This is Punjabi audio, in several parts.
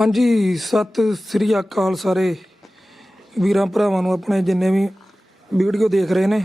ਹਾਂਜੀ, ਸਤਿ ਸ੍ਰੀ ਅਕਾਲ ਸਾਰੇ। ਵੀਰਾਂ ਭਰਾਵਾਂ ਨੂੰ ਆਪਣੇ ਜਿੰਨੇ ਵੀ ਵੀਡੀਓ ਦੇਖ ਰਹੇ ਨੇ,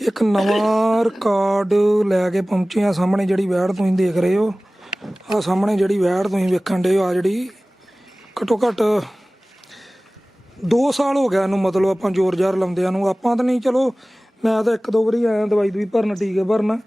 ਇੱਕ ਨਵਾਂ ਰਿਕਾਰਡ ਲੈ ਕੇ ਪਹੁੰਚੇ ਆ ਸਾਹਮਣੇ ਜਿਹੜੀ ਵੈੜ ਤੁਸੀਂ ਦੇਖ ਰਹੇ ਹੋ। ਆ ਸਾਹਮਣੇ ਜਿਹੜੀ ਵੈੜ ਤੁਸੀਂ ਵੇਖਣ ਦੇ ਆ ਜਿਹੜੀ ਘੱਟੋ ਘੱਟ 2 ਸਾਲ ਹੋ ਗਿਆ ਇਹਨੂੰ ਮਤਲਬ ਆਪਾਂ ਜ਼ੋਰ ਜ਼ਾਰ ਲਾਉਂਦਿਆਂ ਨੂੰ। ਆਪਾਂ ਤਾਂ ਨਹੀਂ, ਚਲੋ, ਮੈਂ ਤਾਂ ਇੱਕ ਦੋ ਵਾਰੀ ਆਇਆ ਦਵਾਈ ਦੂਈ ਭਰਨ, ਟੀਕੇ ਭਰਨ।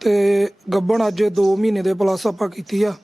ਤੇ ਗੱਬਣ ਅੱਜ 2 ਮਹੀਨੇ ਦੇ ਪਲੱਸ ਆਪਾਂ ਕੀਤੀ ਆ।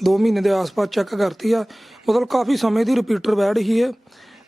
2 ਮਹੀਨੇ ਦੇ ਆਸ-ਪਾਸ ਚੈੱਕ ਕਰਤੀ ਆ। ਮਤਲਬ ਕਾਫੀ ਸਮੇਂ ਦੀ ਰਿਪੀਟਰ ਵੈੜ ਹੀ ਹੈ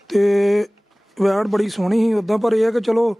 ਤੇ ਵੈੜ ਬੜੀ ਸੋਹਣੀ ਸੀ ਉਦਾਂ ਪਰ ਇਹ ਹੈ ਕਿ ਚਲੋ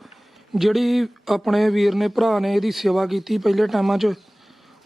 ਜਿਹੜੀ ਆਪਣੇ ਵੀਰ ਨੇ, ਭਰਾ ਨੇ ਇਹਦੀ ਸੇਵਾ ਕੀਤੀ ਪਹਿਲੇ ਟਾਈਮਾਂ 'ਚ,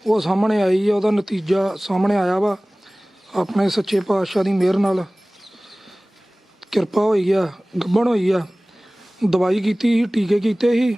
ਉਹ ਸਾਹਮਣੇ ਆਈ ਹੈ ਉਹਦਾ ਨਤੀਜਾ ਸਾਹਮਣੇ ਆਇਆ ਵਾ। ਆਪਣੇ ਸੱਚੇ ਪਾਤਸ਼ਾਹ ਦੀ ਮਿਹਰ ਨਾਲ ਕਿਰਪਾ ਹੋਈ ਆ ਗੱਬਣ ਹੋਈ ਆ। ਦਵਾਈ ਕੀਤੀ ਸੀ, ਟੀਕੇ ਕੀਤੇ ਸੀ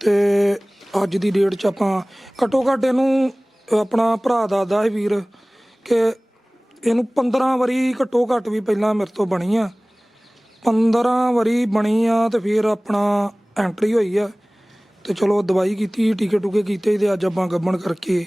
ਤੇ ਅੱਜ ਦੀ ਡੇਟ 'ਚ ਆਪਾਂ ਘੱਟੋ ਘੱਟ ਇਹਨੂੰ ਆਪਣਾ ਭਰਾ, ਦਾਦਾ ਹੈ ਵੀਰ ਕਿ ਇਹਨੂੰ 15 ਵਾਰੀ ਘੱਟੋ ਘੱਟ ਵੀ ਪਹਿਲਾਂ ਮੇਰੇ ਤੋਂ ਬਣੀ ਆ। 15 ਵਾਰੀ ਬਣੀ ਆ ਤੇ ਫਿਰ ਆਪਣਾ ਐਂਟਰੀ ਹੋਈ ਆ। ਤੇ ਚਲੋ ਦਵਾਈ ਕੀਤੀ, ਟੀਕੇ ਟੂਕੇ ਕੀਤੇ ਤੇ ਅੱਜ ਆਪਾਂ ਗੱਬਣ ਕਰਕੇ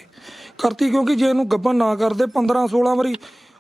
ਕਰਤੀ ਕਿਉਂਕਿ ਜੇ ਇਹਨੂੰ ਗੱਬਣ ਨਾ ਕਰਦੇ 15 16 ਵਾਰੀ,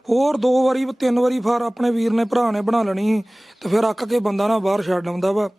ਹੋਰ ਦੋ ਵਾਰੀ, ਤਿੰਨ ਵਾਰੀ ਫਾਰ ਆਪਣੇ ਵੀਰ ਨੇ, ਭਰਾ ਨੇ ਬਣਾ ਲੈਣੀ ਸੀ ਤੇ ਫਿਰ ਅੱਕ ਕੇ ਬੰਦਾ ਨਾ ਬਾਹਰ ਛੱਡ ਆਉਂਦਾ ਵਾ।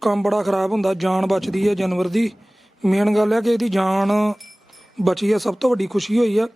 ਕੰਮ ਬੜਾ ਖਰਾਬ ਹੁੰਦਾ, ਜਾਨ ਬਚਦੀ ਹੈ ਜਾਨਵਰ ਦੀ। ਮੇਨ ਗੱਲ ਹੈ ਕਿ ਇਹਦੀ ਜਾਨ ਬਚੀ ਹੈ ਸਭ ਤੋਂ ਵੱਡੀ ਖੁਸ਼ੀ ਹੋਈ ਆ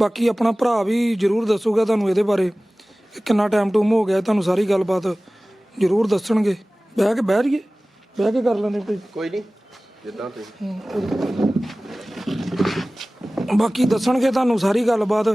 ਬਾਕੀ ਆਪਣਾ ਭਰਾ ਵੀ ਜਰੂਰ ਦੱਸੂਗਾ ਤੁਹਾਨੂੰ ਇਹਦੇ ਬਾਰੇ ਕਿੰਨਾ ਟਾਈਮ ਟੂਮ ਹੋ ਗਿਆ ਤੁਹਾਨੂੰ ਸਾਰੀ ਗੱਲਬਾਤ ਜਰੂਰ ਦੱਸਣਗੇ। ਬਹਿ ਕੇ ਬਹਿ ਜਾਈਏ ਬਹਿ ਕੇ ਕਰ ਲੈਂਦੇ ਕੋਈ। ਕੋਈ ਨਹੀਂ ਜਿੱਦਾਂ ਤੁਸੀਂ। ਬਾਕੀ ਦੱਸਣਗੇ ਤੁਹਾਨੂੰ ਸਾਰੀ ਗੱਲਬਾਤ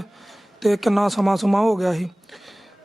ਤੇ ਕਿੰਨਾ ਸਮਾਂ ਸਮਾਂ ਹੋ ਗਿਆ ਸੀ।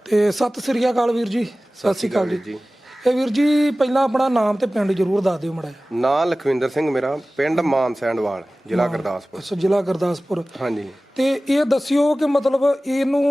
ਤੇ ਸਤਿ ਸ੍ਰੀ ਅਕਾਲ ਵੀਰ ਜੀ ਸਤਿ ਸ੍ਰੀ ਅਕਾਲ ਜੀ। ਇਹ ਵੀਰ ਜੀ ਪਹਿਲਾਂ ਆਪਣਾ ਨਾਮ ਤੇ ਪਿੰਡ ਜਰੂਰ ਦੱਸ ਦਿਓ ਮੜਾ ਨਾਂ ਲਖਵਿੰਦਰ ਸਿੰਘ ਮੇਰਾ ਪਿੰਡ ਮਾਨਸੈਂਡਵਾਲ ਜ਼ਿਲ੍ਹਾ ਗੁਰਦਾਸਪੁਰ। ਅੱਛਾ ਜ਼ਿਲ੍ਹਾ ਗੁਰਦਾਸਪੁਰ। ਹਾਂਜੀ। ਤੇ ਇਹ ਦੱਸਿਓ ਕਿ ਮਤਲਬ ਇਹਨੂੰ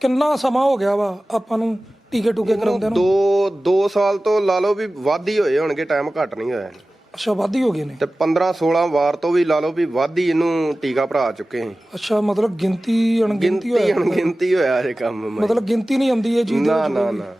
ਕਿੰਨਾ ਸਮਾਂ ਹੋ ਗਿਆ ਵਾ ਆਪਾਂ ਨੂੰ ਟੀਕੇ ਟੂਕੇ ਕਰਾਉਂਦੇ ਨੂੰ? ਦੋ ਦੋ ਸਾਲ ਤੋਂ ਲਾ ਲਓ ਵੀ ਵੱਧ ਹੀ ਹੋਏ ਹੋਣਗੇ ਟਾਈਮ ਘੱਟ ਨਹੀਂ ਹੋਇਆ। ਅੱਛਾ ਵਾਧੀ ਹੋ ਗਏ ਨੇ? ਤੇ 15 16 ਵਾਰ ਤੋਂ ਵੀ ਲਾ ਲਓ ਵੀ ਵੱਧ ਹੀ ਇਹਨੂੰ ਟੀਕਾ ਭਰਾ ਚੁੱਕੇ ਸੀ ਅੱਛਾ ਮਤਲਬ ਗਿਣਤੀ ਅਣਗਿਣਤੀ ਗਿਣਤੀ ਹੋਇਆ। ਅਣਗਿਣਤੀ ਹੋਇਆ ਇਹ ਕੰਮ। ਮਤਲਬ ਗਿਣਤੀ ਨਹੀਂ ਆਉਂਦੀ ਇਹ ਦੇ ਨਾ ਨਾ। ਨਾ।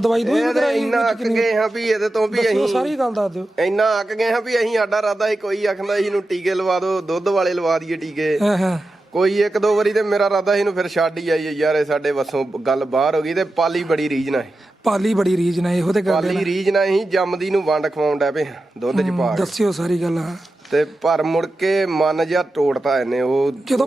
ਦਵਾਈ ਦੂਈ ਵੀ ਕਰਾਈ ਇੰਨਾ ਅੱਕ ਗਏ ਹਾਂ ਵੀ ਇਹਦੇ ਤੋਂ ਵੀ ਅਸੀਂ ਸਾਰੀ ਗੱਲ ਦੱਸ ਦਿਓ। ਇੰਨਾ ਅੱਕ ਗਏ ਹਾਂ ਵੀ ਅਸੀਂ ਆਡਾ ਰਾਦਾ ਸੀ ਕੋਈ ਆਖਦਾ ਸੀ ਇਹਨੂੰ ਟੀਕੇ ਲਵਾ ਦਿਓ ਦੁੱਧ ਵਾਲੇ ਲਵਾ ਦਈਏ ਟੀਕੇ। ਹਾਂ ਹਾਂ। ਕੋਈ ਇੱਕ ਦੋ ਵਾਰੀ ਤੇ ਮੇਰਾ ਰਾਦਾ ਸੀ ਇਹਨੂੰ ਫਿਰ ਛੱਡ ਹੀ ਆਈ ਯਾਰ ਇਹ ਸਾਡੇ ਵੱਸੋਂ ਗੱਲ ਬਾਹਰ ਹੋ ਗਈ ਤੇ ਪਾਲੀ ਬੜੀ ਨਾਲ ਸੀ। ਪਾਲੀ ਬੜੀ ਰੀਝ ਨਾ ਇਹੋ ਤੇ ਗੱਲ ਪਾਲੀ ਰੀਝ ਨਾਲ ਹੀ ਜੰਮਦੀ ਨੂੰ ਵੰਡ ਖਵਾਉਣ ਡੈ ਪਏ ਦੁੱਧ ਚ ਪਾ ਦੱਸਿਓ ਸਾਰੀ ਗੱਲ। ਹਾਂ ਤੇ ਪਰ ਮੁੜ ਕੇ ਮਨ ਜਿਹਾ ਤੋੜਤਾ ਇਹਨੇ ਉਹ ਜਦੋਂ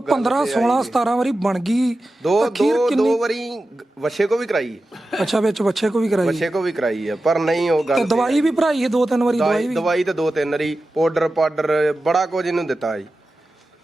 15 16 17 ਵਾਰੀ ਬਣ ਗਈ ਦੋ ਦੋ ਦੋ ਵਾਰੀ ਵਛੇ ਕੋ ਵੀ ਕਰਾਈ। ਅੱਛਾ ਵਿੱਚ ਬੱਚੇ ਕੋ ਵੀ ਕਰਾਈ। ਵਛੇ ਕੋ ਵੀ ਕਰਾਈ ਆ ਪਰ ਨਹੀਂ ਉਹ ਤੇ ਗੱਲ ਦਵਾਈ ਵੀ ਭਰਾਈ ਹੈ ਦੋ ਤਿੰਨ ਵਾਰੀ ਦਵਾਈ ਦਵਾਈ ਦਵਾਈ ਤੇ ਦੋ ਤਿੰਨ ਰੀ ਪਾਊਡਰ ਪਾਊਡਰ ਬੜਾ ਕੁਝ ਇਹਨੂੰ ਦਿੱਤਾ ਜੀ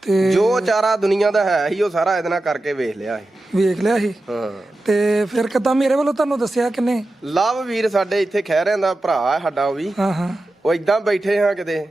ਤੇ ਜੋ ਚਾਰਾ ਦੁਨੀਆ ਦਾ ਹੈ ਹੀ ਉਹ ਸਾਰਾ ਇਹਦੇ ਨਾਲ ਕਰਕੇ ਵੇਖ ਲਿਆ ਸੀ। ਵੇਖ ਲਿਆ ਸੀ? ਹਾਂ। ਤੇ ਫਿਰ ਕਿਦਾਂ ਮੇਰੇ ਵੱਲੋਂ ਤੁਹਾਨੂੰ ਦੱਸਿਆ ਕਿੰਨੇ? ਲਵ ਵੀਰ ਸਾਡੇ ਇੱਥੇ ਖਹਿਰਿਆਂ ਦਾ ਭਰਾ ਹੈ ਸਾਡਾ ਉਹ ਵੀ। ਹਾਂ ਹਾਂ। ਉਹ ਇਦਾਂ ਬੈਠੇ ਹਾਂ ਕਿਤੇ।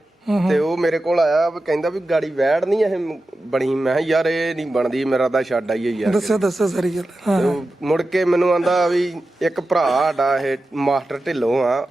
ਤੇ ਉਹ ਮੇਰੇ ਕੋਲ ਆਇਆ ਵੀ ਕਹਿੰਦਾ ਵੀ ਗਾੜੀ ਵੈੜ ਨਹੀਂ ਇਹ ਬਣੀ। ਮੈਂ ਕਿਹਾ ਯਾਰ ਇਹ ਨਹੀਂ ਬਣਦੀ ਮੇਰਾ ਤਾਂ ਛੱਡ ਆਈਏ ਯਾਰ। ਦੱਸਿਓ ਦੱਸਿਓ ਸਾਰੀ ਗੱਲ। ਹਾਂ ਤੇ ਉਹ ਮੁੜ ਕੇ ਮੈਨੂੰ ਆਂਦਾ ਵੀ ਇੱਕ ਭਰਾ ਸਾਡਾ ਇਹ ਮਾਸਟਰ ਢਿੱਲੋਂ ਆ।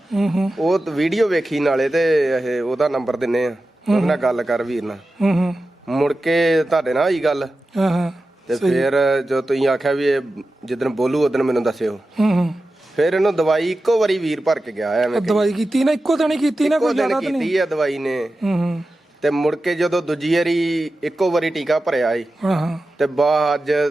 ਉਹ ਵੀਡੀਓ ਵੇਖੀ ਨਾਲੇ ਤੇ ਇਹ ਉਹਦਾ ਨੰਬਰ ਦਿੰਨੇ ਆ। ਉਹਦੇ ਨਾਲ ਗੱਲ ਕਰ ਵੀਰ ਨਾਲ ਹੂੰ ਹੂੰ। ਮੁੜ ਕੇ ਤੁਹਾਡੇ ਨਾਲ ਗੱਲ। ਹਾਂ ਹਾਂ। ਤੇ ਫਿਰ ਜੋ ਤੁਸੀਂ ਆਖਿਆ ਵੀ ਇਹ ਜਿੱਦਣ ਬੋਲੂ ਉਦੋਂ ਮੈਨੂੰ ਦੱਸਿਓ। ਹੂੰ ਹੂੰ। ਫਿਰ ਇਹਨੂੰ ਦਵਾਈ ਇੱਕੋ ਵਾਰੀ ਵੀਰ ਭਰ ਕੇ ਗਿਆ ਐਵੇਂ ਦਵਾਈ ਕੀਤੀ ਨਾ ਇੱਕੋ ਦਿਨ ਹੀ ਕੀਤੀ ਨਾ ਕੋਈ ਜ਼ਿਆਦਾ ਤਾਂ ਨਹੀਂ? ਕੀਤੀ ਆ ਦਵਾਈ ਨੇ। ਹੂੰ ਹੂੰ। ਤੇ ਮੁੜ ਕੇ ਜਦੋਂ ਦੂਜੀ ਵਾਰੀ ਇੱਕੋ ਵਾਰੀ ਟੀਕਾ ਭਰਿਆ ਏ ਹਾਂ ਹਾਂ। ਤੇ ਬਾਅਦ ਅੱਜ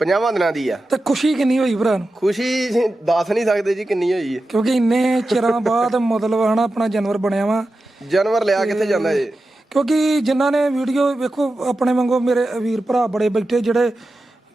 50 ਦਿਨਾਂ ਦੀ ਆ। ਤੇ ਖੁਸ਼ੀ ਕਿੰਨੀ ਹੋਈ ਭਰਾ ਨੂੰ? ਖੁਸ਼ੀ ਅਸੀਂ ਦੱਸ ਨਹੀਂ ਸਕਦੇ ਜੀ ਕਿੰਨੀ ਹੋਈ ਹੈ ਕਿਉਂਕਿ ਇੰਨੇ ਚਿਰਾਂ ਬਾਅਦ ਮਤਲਬ ਹਨਾ ਆਪਣਾ ਜਾਨਵਰ ਬਣਿਆ ਵਾ। ਜਾਨਵਰ ਲਿਆ ਕਿੱਥੇ ਜਾਂਦਾ ਏ ਕਿਉਂਕਿ ਜਿਨ੍ਹਾਂ ਨੇ ਵੀਡੀਓ ਵੇਖੋ ਆਪਣੇ ਵਾਂਗੂ ਮੇਰੇ ਵੀਰ ਭਰਾ ਬੜੇ ਬੈਠੇ ਜਿਹੜੇ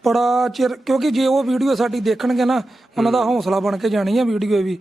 ਬੜਾ ਚਿਰ ਕਿਉਂਕਿ ਜੇ ਉਹ ਵੀਡੀਓ ਸਾਡੀ ਦੇਖਣਗੇ ਨਾ ਉਹਨਾਂ ਦਾ ਹੌਸਲਾ ਬਣ ਕੇ ਜਾਣੀ ਆ ਵੀਡੀਓ ਵੀ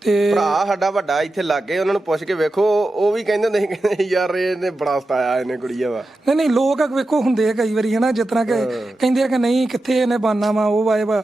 ਤੇ ਭਰਾ ਸਾਡਾ ਵੱਡਾ ਇੱਥੇ ਲੱਗੇ ਉਹਨਾਂ ਨੂੰ ਪੁੱਛ ਕੇ ਵੇਖੋ ਉਹ ਵੀ ਕਹਿੰਦੇ ਹੁੰਦੇ ਸੀ ਕਹਿੰਦੇ ਯਾਰ ਇਹਨੇ ਬੜਾ ਸਤਾਇਆ ਇਹਨੇ ਕੁੜੀਆ ਵਾ। ਨਹੀਂ ਨਹੀਂ ਲੋਕ ਵੇਖੋ ਹੁੰਦੇ ਆ ਕਈ ਵਾਰੀ ਹਨਾ ਜਿਸ ਤਰ੍ਹਾਂ ਕਿ ਕਹਿੰਦੇ ਆ ਕਿ ਨਹੀਂ ਕਿੱਥੇ ਇਹਨੇ ਬਾਨਾ ਵਾ ਉਹ ਵਾਏ ਵਾ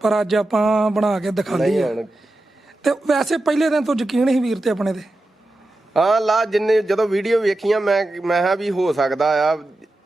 ਪਰ ਅੱਜ ਆਪਾਂ ਬਣਾ ਕੇ ਦਿਖਾ ਲਈ ਆ। ਹੁਣ ਤੇ ਵੈਸੇ ਪਹਿਲੇ ਦਿਨ ਤੋਂ ਯਕੀਨ ਹੀ ਵੀਰ ਤੇ ਆਪਣੇ ਤੇ। ਹਾਂ ਲਾ ਜਿੰਨੇ ਜਦੋਂ ਵੀਡੀਓ ਵੇਖੀਆਂ ਮੈਂ ਮੈਂ ਕਿਹਾ ਵੀ ਹੋ ਸਕਦਾ ਆ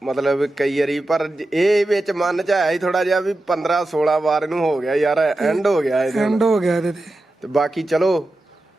ਮਤਲਬ ਕਈ ਵਾਰੀ ਪਰ ਇਹ ਵਿੱਚ ਮਨ ਚ ਆਇਆ ਸੀ ਥੋੜਾ ਜਿਹਾ ਵੀ 15 16 ਵਾਰ ਇਹਨੂੰ ਹੋ ਗਿਆ ਯਾਰ ਐਂਡ ਹੋ ਗਿਆ ਇਹਦੇ ਐਂਡ ਹੋ ਗਿਆ ਇਹਦੇ ਤੇ। ਤੇ ਬਾਕੀ ਚਲੋ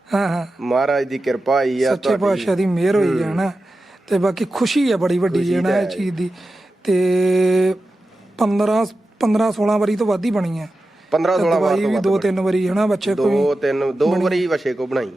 ਹਾਂ ਹਾਂ। ਮਹਾਰਾਜ ਦੀ ਕਿਰਪਾ ਆਈ ਆ ਸੱਚੇ ਪਾਤਸ਼ਾਹ ਦੀ ਮਿਹਰ ਹੋਈ ਹੈ। ਨਾ ਤੇ ਬਾਕੀ ਖੁਸ਼ੀ ਹੈ ਬੜੀ ਵੱਡੀ ਹੈ ਨਾ ਇਹ ਚੀਜ਼ ਦੀ। ਤੇ 15 15 16 ਵਾਰੀ ਤੋਂ ਵੱਧ ਹੀ ਬਣੀ ਹੈ 15 16 ਵਾਰ ਦਵਾਈ ਵੀ ਦੋ ਤਿੰਨ ਵਾਰੀ ਹਨਾ ਬੱਚੇ ਦੋ ਕੋਈ ਤਿੰਨ ਦੋ ਵਾਰੀ ਵਛੇ ਕੋ ਬਣਾਈ।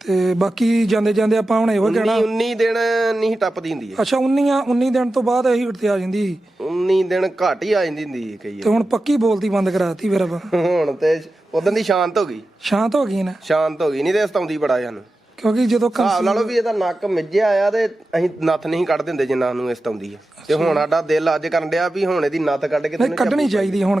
ਤੇ ਬਾਕੀ ਜਾਂਦੇ ਜਾਂਦੇ ਆਪਾਂ ਹੁਣ ਇਹੋ ਕਹਿਣਾ। 19 19 ਦਿਨ ਨਹੀਂ ਟੱਪਦੀ ਹੁੰਦੀ ਹੈ ਅੱਛਾ 19 19 ਦਿਨ ਤੋਂ ਬਾਅਦ ਇਹ ਹਿੱਟ ਤੇ ਆ ਜਾਂਦੀ। ਸੀ 19 ਦਿਨ ਘੱਟ ਹੀ ਆ ਜਾਂਦੀ ਹੁੰਦੀ ਸੀ ਕਈ ਤੇ ਹੁਣ ਪੱਕੀ ਬੋਲਦੀ ਬੰਦ ਕਰਾਤੀ ਫਿਰ ਆਪਾਂ। ਹੁਣ ਤੇ ਉਦੋਂ ਦੀ ਸ਼ਾਂਤ ਹੋ ਗਈ। ਸ਼ਾਂਤ ਹੋ ਗਈ ਨਾ। ਸ਼ਾਂਤ ਹੋ ਗਈ ਨਹੀਂ ਤੇ ਸਤਾਉਂਦੀ ਬੜਾ ਜਾਨ ਕਿਉਂਕਿ ਜਦੋਂ ਹਿਸਾਬ ਲਾ ਲਓ ਵੀ ਇਹਦਾ ਨੱਕ ਮਿੱਜਿਆ ਆ ਤੇ ਅਸੀਂ ਨੱਥ ਨਹੀਂ ਕੱਢ ਦਿੰਦੇ ਜਿੰਨਾ ਨੂੰ ਇਹ ਸਤਾਉਂਦੀ ਆ। ਤੇ ਹੁਣ ਸਾਡਾ ਦਿਲ ਅੱਜ ਕਰਨ ਡਿਆ ਵੀ ਹੁਣ ਇਹਦੀ ਨੱਥ ਕੱਢ ਕੇ ਨਹੀਂ ਤੈਨੂੰ ਕੱਢਣੀ ਚਾਹੀਦੀ ਹੁਣ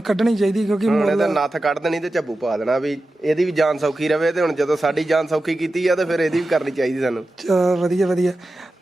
ਕੱਢਣੀ ਚਾਹੀਦੀ ਕਿਉਂਕਿ ਹੁਣ ਇਹਦਾ ਨੱਥ ਕੱਢ ਦੇਣੀ ਤੇ ਝੱਬੂ ਪਾ ਦੇਣਾ ਵੀ ਇਹਦੀ ਵੀ ਜਾਨ ਸੌਖੀ ਰਵੇ ਤੇ ਹੁਣ ਜਦੋਂ ਸਾਡੀ ਜਾਨ ਸੌਖੀ ਕੀਤੀ ਆ ਤੇ ਫਿਰ ਇਹਦੀ ਵੀ ਕਰਨੀ ਚਾਹੀਦੀ ਸਾਨੂੰ। ਚੱਲ ਵਧੀਆ ਵਧੀਆ।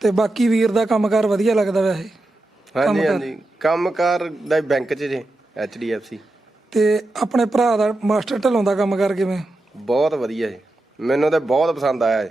ਤੇ ਬਾਕੀ ਵੀਰ ਦਾ ਕੰਮਕਾਰ ਵਧੀਆ ਲੱਗਦਾ ਵੈਸੇ? ਹਾਂਜੀ ਹਾਂਜੀ। ਕੰਮਕਾਰ? ਦਾ ਬੈਂਕ 'ਚ ਜੇ HDFC ਤੇ ਆਪਣੇ ਭਰਾ ਦਾ ਮਾਸਟਰ ਢਲੋਂ ਦਾ ਕੰਮਕਾਰ ਕਿਵੇਂ? ਬਹੁਤ ਵਧੀਆ ਜੀ। ਮੈਨੂੰ ਤੇ ਬਹੁਤ ਪਸੰਦ ਆਇਆ ਜੀ।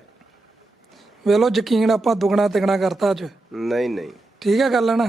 ਵੇਲੋ ਯਕੀਨ ਆਪਾਂ ਦੁਗਣਾ ਤਿਗਣਾ ਕਰਤਾ ਅੱਜ। ਨਹੀਂ ਨਹੀਂ। ਠੀਕ ਹੈ ਗੱਲ ਹੈ ਨਾ?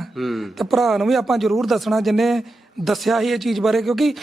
ਤੇ ਭਰਾ ਨੂੰ ਵੀ ਆਪਾਂ ਜ਼ਰੂਰ ਦੱਸਣਾ ਜਿੰਨੇ ਦੱਸਿਆ ਸੀ ਇਹ ਚੀਜ਼ ਬਾਰੇ ਕਿਉਂਕਿ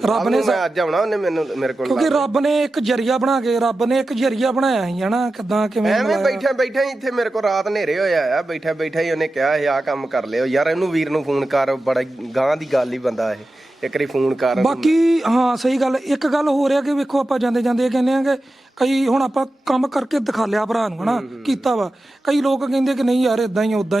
ਰੱਬ ਨੇ ਮੈਂ ਅੱਜ ਆਉਣਾ ਉਹਨੇ ਮੈਨੂੰ ਮੇਰੇ ਕੋਲ ਕਿਉਂਕਿ ਰੱਬ ਨੇ ਇੱਕ ਜਰੀਆ ਬਣਾ ਕੇ ਰੱਬ ਨੇ ਇੱਕ ਜਰੀਆ ਬਣਾਇਆ ਸੀ ਹਨਾ ਕਿਦਾਂ ਕਿਵੇਂ ਐਵੇਂ ਬੈਠਾ ਬੈਠਾ ਹੀ ਇੱਥੇ ਮੇਰੇ ਕੋਲ ਰਾਤ ਹਨੇਰੇ ਹੋਇਆ ਆ ਬੈਠਾ ਬੈਠਾ ਹੀ ਉਹਨੇ ਕਿਹਾ ਇਹ ਆ ਕੰਮ ਕਰ ਲਿਓ। ਯਾਰ ਇਹਨੂੰ ਵੀਰ ਨੂੰ ਫੋਨ ਕਰ ਬੜਾ ਗਾਂ ਦੀ ਗੱਲ ਹੀ ਬੰਦਾ ਇਹ। ਇੱਕ ਵਾਰੀ ਫੋਨ ਕਰ ਬਾਕੀ ਹਾਂ ਸਹੀ ਗੱਲ ਇੱਕ ਗੱਲ ਹੋ ਰਿਹਾ ਕਿ ਵੇਖੋ ਆਪਾਂ ਜਾਂਦੇ ਜਾਂਦੇ ਇਹ ਕਹਿੰਦੇ ਆ ਕਿ ਕਈ ਹੁਣ ਆਪਾਂ ਕੰਮ ਕਰਕੇ ਦਿਖਾ ਲਿਆ ਭਰਾ ਨੂੰ ਹਨਾ ਕੀਤਾ ਵਾ। ਕਈ ਲੋਕ ਕਹਿੰਦੇ ਕਿ ਨਹੀਂ ਯਾਰ ਇਦਾਂ ਹੀ ਉਦਾਂ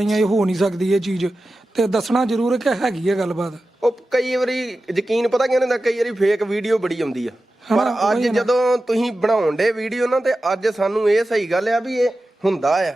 ਹੀ ਆ ਇਹ ਹੋ ਨਹੀਂ ਸਕਦੀ ਇਹ ਚੀਜ਼। ਤੇ ਦੱਸਣਾ ਜ਼ਰੂਰ ਹੈ ਕਿ ਹੈਗੀ ਹੈ ਗੱਲਬਾਤ। ਉਹ ਕਈ ਵਾਰੀ ਯਕੀਨ ਪਤਾ ਕਿਉਂ ਹੁੰਦਾ ਕਈ ਵਾਰੀ ਫੇਕ ਵੀਡੀਓ ਬੜੀ ਆਉਂਦੀ ਆ। ਪਰ ਅੱਜ ਜਦੋਂ ਤੁਸੀਂ ਬਣਾਉਣ ਦੇ ਵੀਡੀਓ ਨਾ ਤੇ ਅੱਜ ਸਾਨੂੰ ਇਹ ਸਹੀ ਗੱਲ ਆ ਵੀ ਇਹ ਹੁੰਦਾ ਆ।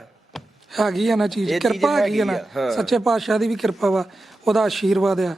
ਹੈਗੀ ਆ ਨਾ ਚੀਜ਼ ਕਿਰਪਾ ਹੈਗੀ ਆ ਨਾ। ਸੱਚੇ ਪਾਤਸ਼ਾਹ ਦੀ ਵੀ ਕਿਰਪਾ ਵਾ ਉਹਦਾ ਆਸ਼ੀਰਵਾਦ ਆ।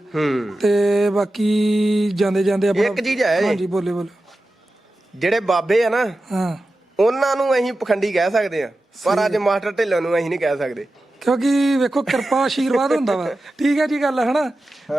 ਤੇ ਬਾਕੀ ਜਾਂਦੇ ਜਾਂਦੇ ਆਪਣਾ ਇੱਕ ਚੀਜ਼ ਹੈ ਹਾਂਜੀ ਬੋਲੇ ਬੋਲੇ। ਜਿਹੜੇ ਬਾਬੇ ਆ ਨਾ ਹਾਂ। ਉਹਨਾਂ ਨੂੰ ਅਸੀਂ ਪਖੰਡੀ ਕਹਿ ਸਕਦੇ ਆ। ਪਰ ਅੱਜ ਮਾਸਟਰ ਢਿੱਲੋਂ ਨੂੰ ਅਸੀਂ ਨਹੀਂ ਕਹਿ ਸਕਦੇ। ਕਿਉਂਕਿ ਵੇਖੋ ਕਿਰਪਾ ਆਸ਼ੀਰਵਾਦ ਹੁੰਦਾ ਵਾ। ਠੀਕ ਹੈ ਜੀ ਗੱਲ ਹਨਾ?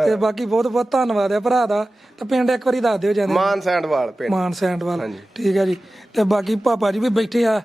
ਤੇ ਬਾਕੀ ਬਹੁਤ ਬਹੁਤ ਧੰਨਵਾਦ ਹੈ ਭਰਾ ਦਾ। ਤੇ ਪਿੰਡ ਇੱਕ ਵਾਰੀ ਦੱਸ ਦਿਓ ਜਾਂਦੇ ਮਾਨ ਸੈਂਡਵਾਲ ਪਿੰਡ। ਮਾਨ ਸੈਂਡਵਾਲ ਠੀਕ ਹੈ ਜੀ। ਤੇ ਬਾਕੀ ਪਾਪਾ ਜੀ ਵੀ ਬੈਠੇ ਆ।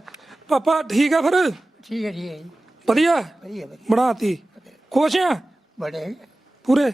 ਪਾਪਾ ਠੀਕ ਆ ਫਿਰ? ਠੀਕ ਹੈ ਠੀਕ ਹੈ ਜੀ। ਵਧੀਆ? ਵਧੀਆ ਵਧੀਆ। ਬਣਾਤੀ। ਖੁਸ਼ ਆ? ਬੜੇ। ਪੂਰੇ?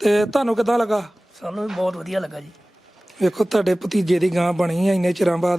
ਤੇ ਤੁਹਾਨੂੰ ਕਿੱਦਾਂ ਲੱਗਾ? ਸਾਨੂੰ ਵੀ ਬਹੁਤ ਵਧੀਆ ਲੱਗਾ ਜੀ। ਵੇਖੋ ਤੁਹਾਡੇ ਭਤੀਜੇ ਦੀ ਗਾਂ ਬਣੀ ਆ ਇੰਨੇ ਚਿਰਾਂ ਬਾਅਦ।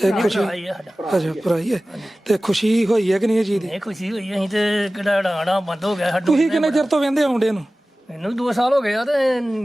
ਤੇ ਖੁਸ਼ੀ ਆਈ ਹੈ ਸਾਡਾ। ਅੱਛਾ ਭਰਾਈ ਹੈ ਤੇ ਖੁਸ਼ੀ ਹੋਈ ਹੈ ਕਿ ਨਹੀਂ ਇਹ ਚੀਜ਼ ਦੀ? ਇਹ ਖੁਸ਼ੀ ਹੋਈ ਅਸੀਂ ਤੇ ਕਿਹੜਾ ਡਾਣਾ ਬੰਦ ਹੋ ਗਿਆ ਸਾਡਾ ਤੁਸੀਂ ਕਿੰਨੇ ਚਿਰ ਤੋਂ ਵਹਿੰਦੇ ਆਉਂਦੇ ਨੂੰ? ਮੈਨੂੰ 2 ਸਾਲ ਹੋ ਗਏ ਆ ਤੇ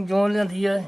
ਜੋਨ ਲੈਂਦੀ ਆ।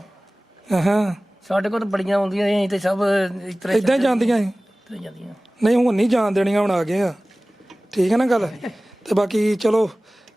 ਹਾਂ ਸਾਡੇ ਕੋਲ ਤਾਂ ਬੜੀਆਂ ਆਉਂਦੀਆਂ ਅਸੀਂ ਤੇ ਸਭ ਇਸ ਤਰ੍ਹਾਂ ਇਦਾਂ ਹੀ ਜਾਂਦੀਆਂ ਸੀ? ਹੀ ਜਾਂਦੀਆਂ। ਨਹੀਂ ਹੁਣ ਨਹੀਂ ਜਾਣ ਦੇਣੀਆਂ ਹੁਣ ਆ ਗਏ ਆ। ਠੀਕ ਹੈ ਨਾ ਗੱਲ? ਤੇ ਬਾਕੀ ਚਲੋ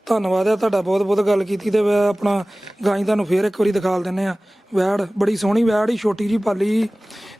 ਧੰਨਵਾਦ ਹੈ ਤੁਹਾਡਾ ਬਹੁਤ ਬਹੁਤ ਗੱਲ ਕੀਤੀ ਤੇ ਮੈਂ ਆਪਣਾ ਗਾਂ ਤੁਹਾਨੂੰ ਫੇਰ ਇੱਕ ਵਾਰੀ ਦਿਖਾਲ ਦਿੰਨੇ ਆ। ਵੈੜ ਬੜੀ ਸੋਹਣੀ ਵੈੜ ਹੀ ਛੋਟੀ ਜੀ ਪਾਲੀ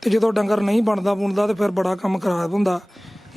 ਤੇ ਜਦੋਂ ਡੰਗਰ ਨਹੀਂ ਬਣਦਾ ਬੁਣਦਾ ਤੇ ਫਿਰ ਬੜਾ ਕੰਮ ਖਰਾਬ ਹੁੰਦਾ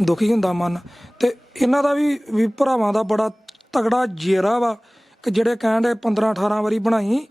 ਦੁਖੀ ਹੁੰਦਾ ਮਨ। ਤੇ ਇਹਨਾਂ ਦਾ ਵੀ ਵੀ ਭਰਾਵਾਂ ਦਾ ਬੜਾ ਤਗੜਾ ਜੇਰਾ ਵਾ ਕਿ ਜਿਹੜੇ ਕਹਿੰਦੇ 15 18 ਵਾਰੀ ਬਣਾਈ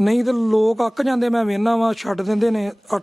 ਨਹੀਂ ਤੇ ਲੋਕ ਅੱਕ ਜਾਂਦੇ ਮੈਂ ਵੇਖਣਾ ਵਾ ਛੱਡ ਦਿੰਦੇ ਨੇ 8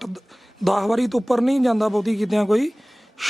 10 ਵਾਰੀ ਤੋਂ ਉੱਪਰ ਨਹੀਂ ਜਾਂਦਾ ਬਹੁਤੀ ਕਿਤਿਆਂ ਕੋਈ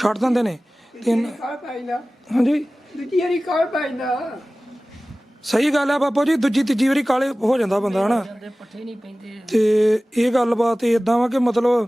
ਛੱਡ ਦਿੰਦੇ ਨੇ। ਤਿੰਨ ਹਾਂਜੀ। ਦੂਜੀ ਵਾਰੀ ਕਾਲ ਪੈਂਦਾ ਸਹੀ ਗੱਲ ਹੈ ਬਾਪੂ ਜੀ ਦੂਜੀ ਤੀਜੀ ਵਾਰੀ ਕਾਲੇ ਹੋ ਜਾਂਦਾ ਬੰਦਾ ਹਨਾ? ਤੇ ਪੱਠੇ ਨਹੀਂ ਪੈਂਦੇ ਤੇ ਇਹ ਗੱਲਬਾਤ ਇਦਾਂ ਵਾ ਕਿ ਮਤਲਬ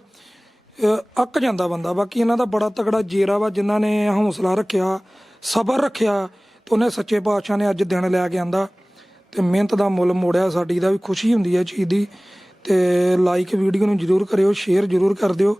ਅਹ, ਅੱਕ ਜਾਂਦਾ ਬੰਦਾ। ਬਾਕੀ ਇਹਨਾਂ ਦਾ ਬੜਾ ਤਗੜਾ ਜੇਰਾ ਵਾ ਜਿਨ੍ਹਾਂ ਨੇ ਹੌਸਲਾ ਰੱਖਿਆ ਸਬਰ ਰੱਖਿਆ ਤੇ ਉਹਨੇ ਸੱਚੇ ਪਾਤਸ਼ਾਹ ਨੇ ਅੱਜ ਦਿਨ ਲੈ ਕੇ ਆਂਦਾ। ਤੇ ਮਿਹਨਤ ਦਾ ਮੁੱਲ ਮੋੜਿਆ ਸਾਡੀ ਦਾ ਵੀ ਖੁਸ਼ੀ ਹੁੰਦੀ ਹੈ ਇਹ ਚੀਜ਼ ਦੀ। ਤੇ ਲਾਈਕ ਵੀਡੀਓ ਨੂੰ ਜਰੂਰ ਕਰਿਓ ਸ਼ੇਅਰ ਜਰੂਰ ਕਰ ਦਿਓ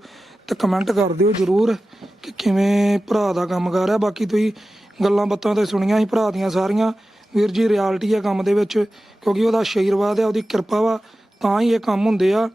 ਤੇ ਕਮੈਂਟ ਕਰ ਦਿਓ ਜਰੂਰ ਕਿ ਕਿਵੇਂ ਭਰਾ ਦਾ ਕੰਮ ਕਰ ਰਿਹਾ। ਬਾਕੀ ਤੁਸੀਂ ਗੱਲਾਂ ਬਾਤਾਂ ਤੇ ਸੁਣੀਆਂ ਸੀ ਭਰਾ ਦੀਆਂ ਸਾਰੀਆਂ। ਵੀਰ ਜੀ ਰਿਐਲਿਟੀ ਆ ਕੰਮ ਦੇ ਵਿੱਚ, ਕਿਉਂਕਿ ਉਹਦਾ ਆਸ਼ੀਰਵਾਦ ਹੈ ਉਹਦੀ ਕਿਰਪਾ ਵਾ, ਤਾਂ ਹੀ ਇਹ ਕੰਮ ਹੁੰਦੇ ਆ।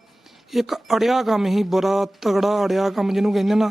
ਇੱਕ ਅੜਿਆ ਕੰਮ ਹੀ ਬੜਾ ਤਗੜਾ ਅੜਿਆ ਕੰਮ ਜਿਹਨੂੰ ਕਹਿੰਦੇ ਨਾ,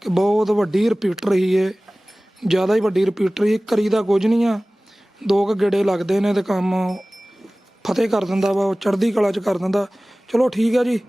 ਕਿ ਬਹੁਤ ਵੱਡੀ ਰਿਪੀਟਰ ਹੀ ਇਹ ਜ਼ਿਆਦਾ ਹੀ ਵੱਡੀ ਰਿਪੀਟਰ ਹੀ ਕਰੀਦਾ ਕੁਝ ਨਹੀਂ ਆ। ਦੋ ਕੁ ਗੇੜੇ ਲੱਗਦੇ ਨੇ ਤੇ ਕੰਮ ਫਤਿਹ ਕਰ ਦਿੰਦਾ ਵਾ, ਉਹ ਚੜ੍ਹਦੀ ਕਲਾ ਚ ਕਰ ਦਿੰਦਾ। ਚਲੋ ਠੀਕ ਆ ਜੀ,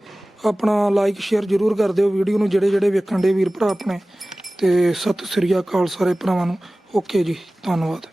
ਆਪਣਾ ਲਾਈਕ ਸ਼ੇਅਰ ਜਰੂਰ ਕਰ ਦਿਓ ਵੀਡੀਓ ਨੂੰ, ਜਿਹੜੇ ਜਿਹੜੇ ਵੇਖਣ ਦੇ ਵੀਰ ਭਰਾ ਆਪਣੇ। ਤੇ ਸਤਿ ਸ੍ਰੀ ਅਕਾਲ ਸਾਰੇ ਭਰਾਵਾਂ ਨੂੰ। ਓਕੇ ਜੀ, ਧੰਨਵਾਦ।